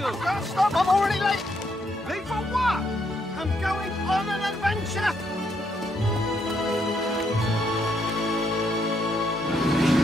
to. Can't stop, I'm already late. Late for what? I'm going on an adventure.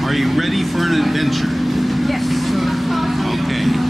Are you ready for an adventure? Yes. Okay.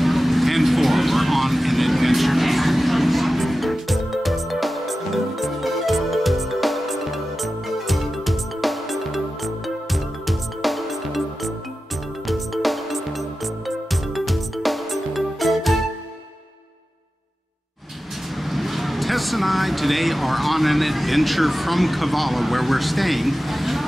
Tess and I today are on an adventure from Kavala, where we're staying.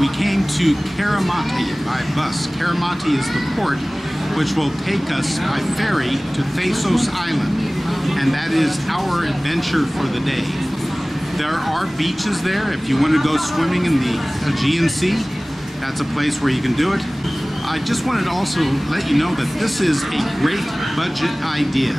We came to Keramoti by bus. Keramoti is the port which will take us by ferry to Thasos Island, and that is our adventure for the day. There are beaches there if you want to go swimming in the Aegean Sea. That's a place where you can do it. I just wanted to also let you know that this is a great budget idea.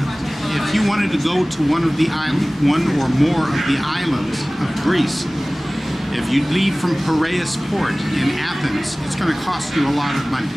If you wanted to go to one of the island, one or more of the islands of Greece, if you leave from Piraeus Port in Athens, it's going to cost you a lot of money.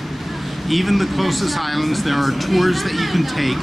Even the closest islands, there are tours that you can take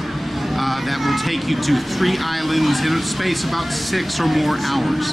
uh, that will take you to three islands in a space about six or more hours.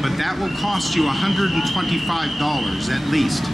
But that will cost you $125 at least.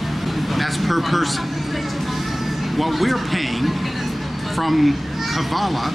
That's per person. What we're paying from Kavala,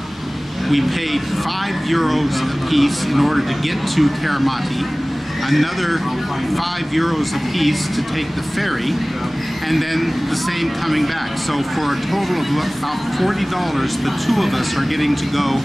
we paid five euros a piece in order to get to Keramoti, another five euros a piece to take the ferry, and then the same coming back. So for a total of about $40, the two of us are getting to go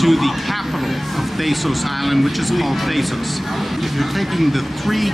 to the capital of Thasos Island, which is called Thasos. If you're taking the three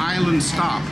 island stop,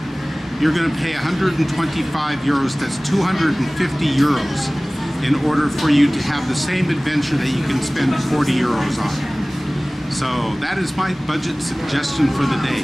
you're going to pay 125 euros, that's 250 euros, in order for you to have the same adventure that you can spend 40 euros on. So that is my budget suggestion for the day.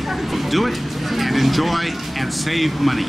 Do it and enjoy and save money.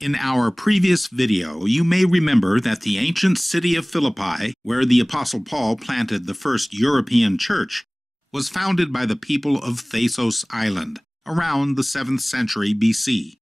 In our previous video, you may remember that the ancient city of Philippi, where the Apostle Paul planted the first European church, was founded by the people of Thasos Island around the 7th century BC.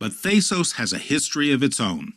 But Thasos has a history of its own.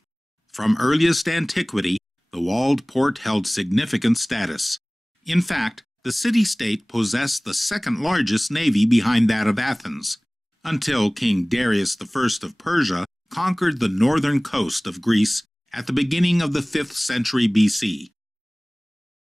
From earliest antiquity, the walled port held significant status. In fact, the city-state possessed the second largest navy behind that of Athens, until King Darius I of Persia conquered the northern coast of Greece at the beginning of the 5th century BC.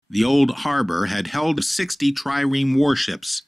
The old harbor had held 60 trireme warships,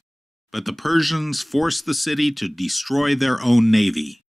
but the Persians forced the city to destroy their own navy.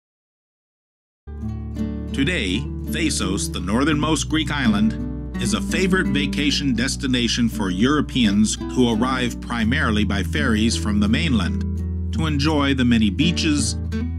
Today, Thasos, the northernmost Greek island, is a favorite vacation destination for Europeans who arrive primarily by ferries from the mainland to enjoy the many beaches,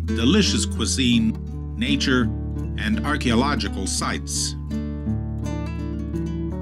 delicious cuisine, nature, and archaeological sites.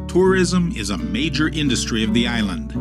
Tourism is a major industry of the island,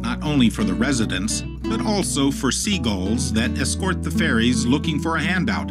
not only for the residents, but also for seagulls that escort the ferries looking for a handout.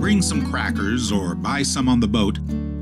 Bring some crackers or buy some on the boat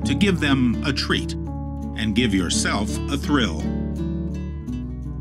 to give them a treat and give yourself a thrill.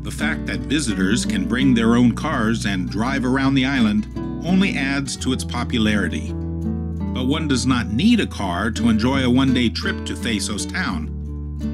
The fact that visitors can bring their own cars and drive around the island only adds to its popularity. But one does not need a car to enjoy a one day trip to Thasos town,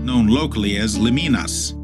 known locally as Limenas.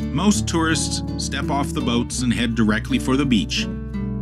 Most tourists step off the boats and head directly for the beach,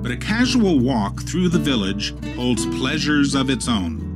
but a casual walk through the village holds pleasures of its own.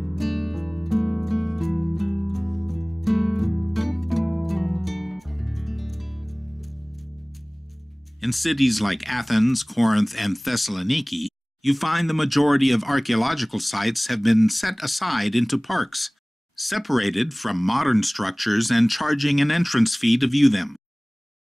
In cities like Athens, Corinth, and Thessaloniki, you find the majority of archaeological sites have been set aside into parks, separated from modern structures and charging an entrance fee to view them.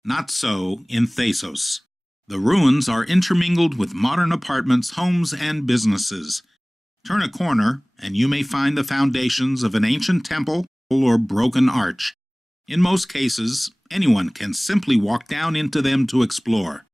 Not so in Thasos. The ruins are intermingled with modern apartments, homes, and businesses. Turn a corner, and you may find the foundations of an ancient temple or broken arch. In most cases, anyone can simply walk down into them to explore.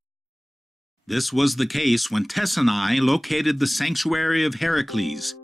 This was the case when Tess and I located the sanctuary of Heracles,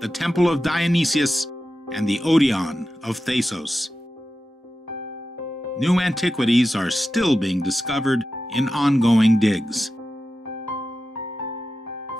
the temple of Dionysius, and the Odeon of Thasos. New antiquities are still being discovered in ongoing digs.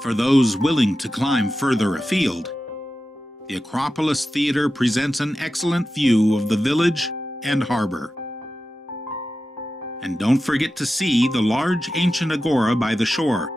For those willing to climb further afield, the Acropolis Theater presents an excellent view of the village and harbor. And don't forget to see the large ancient agora by the shore.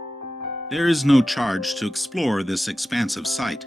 There is no charge to explore this expansive site.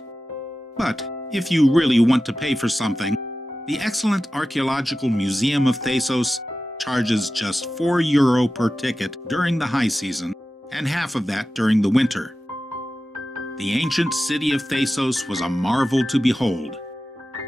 But if you really want to pay for something, the excellent Archaeological Museum of Thasos charges just 4 euro per ticket during the high season and half of that during the winter. The ancient city of Thasos was a marvel to behold.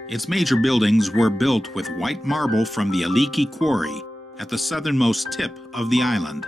Its major buildings were built with white marble from the Aliki quarry at the southernmost tip of the island.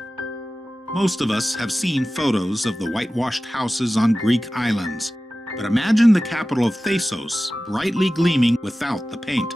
Most of us have seen photos of the whitewashed houses on Greek islands, but imagine the capital of Thasos brightly gleaming without the paint.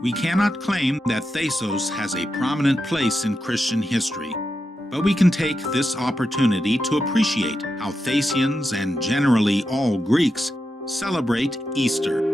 We cannot claim that Thasos has a prominent place in Christian history, but we can take this opportunity to appreciate how Thasians and generally all Greeks celebrate Easter.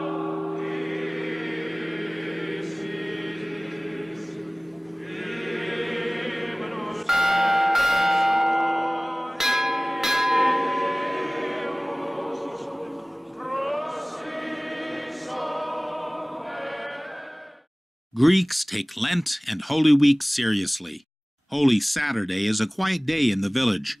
Greeks take Lent and Holy Week seriously. Holy Saturday is a quiet day in the village,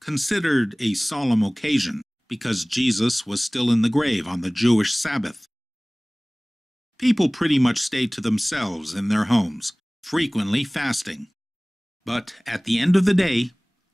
considered a solemn occasion because Jesus was still in the grave on the Jewish Sabbath. People pretty much stay to themselves in their homes, frequently fasting. But at the end of the day,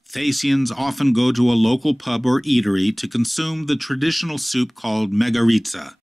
Thasians often go to a local pub or eatery to consume the traditional soup called magiritsa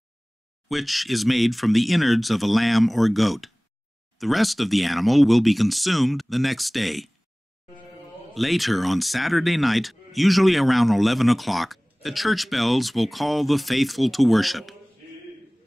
which is made from the innards of a lamb or goat. The rest of the animal will be consumed the next day. Later on Saturday night, usually around 11 o'clock, the church bells will call the faithful to worship.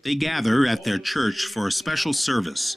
They gather at their church for a special service,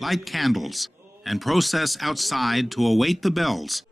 light candles, and process outside to await the bells,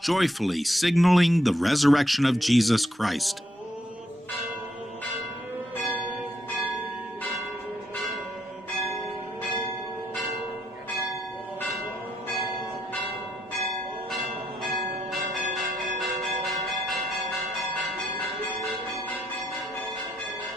joyfully signaling the resurrection of Jesus Christ.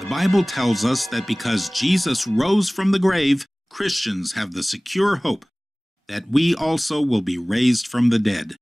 The Bible tells us that because Jesus rose from the grave, Christians have the secure hope that we also will be raised from the dead.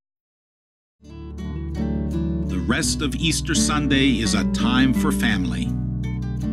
The rest of Easter Sunday is a time for family.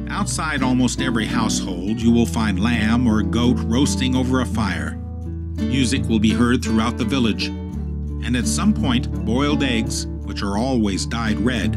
Outside almost every household, you will find lamb or goat roasting over a fire. Music will be heard throughout the village, and at some point, boiled eggs, which are always dyed red,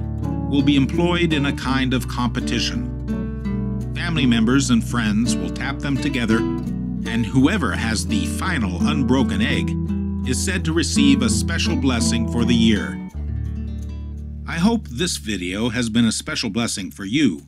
will be employed in a kind of competition. Family members and friends will tap them together, and whoever has the final unbroken egg is said to receive a special blessing for the year. I hope this video has been a special blessing for you,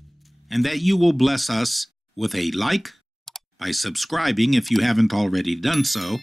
and that you will bless us with a like, by subscribing if you haven't already done so,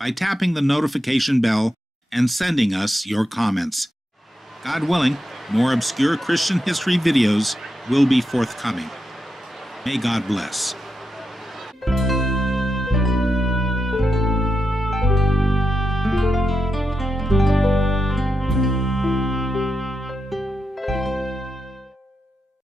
by tapping the notification bell, and sending us your comments. God willing, more obscure Christian history videos will be forthcoming. May God bless.